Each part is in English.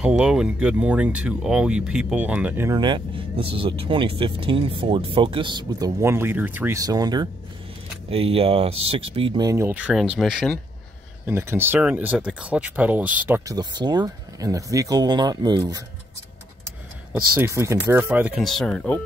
Hello and good morning to all you people on the internet. This is a 2015 Ford Focus with a 1 liter 3 cylinder, a uh, 6 speed manual transmission, and the concern is that the clutch pedal is stuck to the floor and the vehicle will not move. Let's see if we can verify the concern. Oh,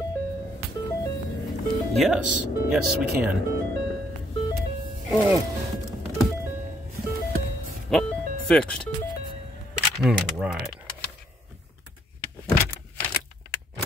yes, yes, we can. Oh, oh fixed. All right.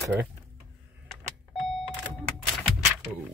Okay. Oh.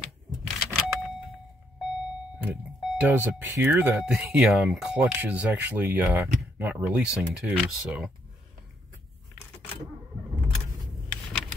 And it does appear that the um, clutch is actually uh, not releasing too, so.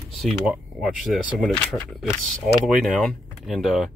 See, what watch this. I'm going to try, it's all the way down and uh,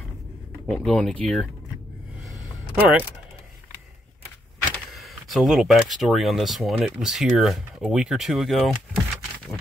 won't go into gear. All right. So a little backstory on this one. It was here a week or two ago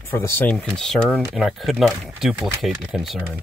for the same concern, and I could not duplicate the concern.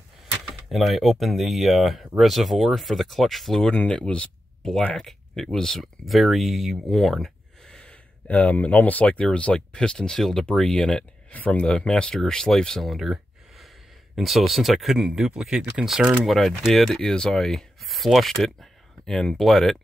And I opened the uh, reservoir for the clutch fluid, and it was black. It was very worn. Um, and almost like there was like piston seal debris in it from the master slave cylinder. And so since I couldn't duplicate the concern, what I did is I flushed it and bled it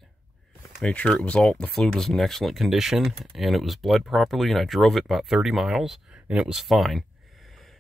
made sure it was all the fluid was in excellent condition and it was bled properly and I drove it about 30 miles and it was fine.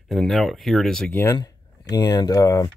And then now here it is again and uh,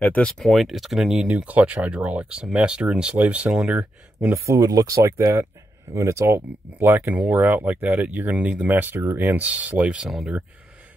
at this point it's going to need new clutch hydraulics master and slave cylinder. When the fluid looks like that when it's all black and wore out like that it, you're going to need the master and slave cylinder.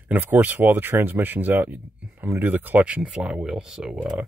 And of course while the transmission's out I'm going to do the clutch and flywheel so uh,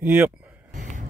yep.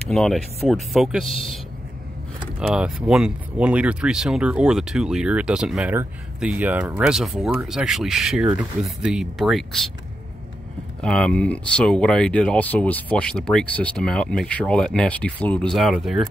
And on a Ford Focus uh, one one liter three cylinder or the two liter it doesn't matter. The uh, reservoir is actually shared with the brakes. Um, so what I did also was flush the brake system out and make sure all that nasty fluid was out of there.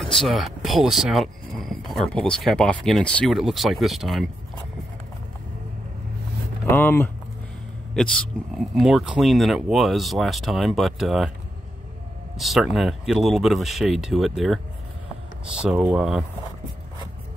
Let's uh, pull this out or pull this cap off again and see what it looks like this time. Um it's more clean than it was last time but uh, it's starting to get a little bit of a shade to it there so uh,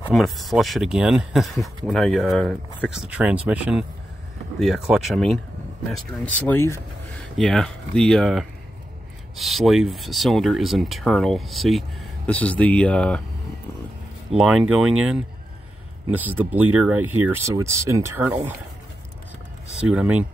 I'm going to flush it again when I uh, fix the transmission, the uh, clutch I mean, master and slave. Yeah, the uh, slave cylinder is internal. See, this is the uh, line going in, and this is the bleeder right here, so it's internal. See what I mean?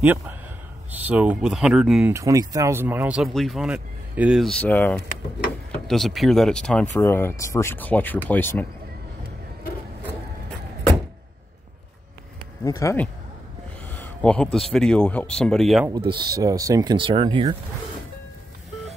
Yep. So with 120,000 miles, I believe, on it, it is does appear that it's time for uh, its first clutch replacement. Okay. Well, I hope this video helps somebody out with this uh, same concern here.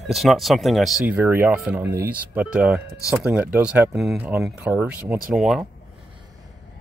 It's not something I see very often on these, but uh, it's something that does happen on cars once in a while.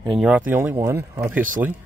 And you're not the only one, obviously.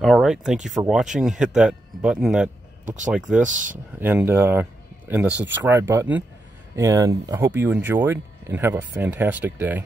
All right, thank you for watching. Hit that button that looks like this and, uh, and the subscribe button. And I hope you enjoyed and have a fantastic day.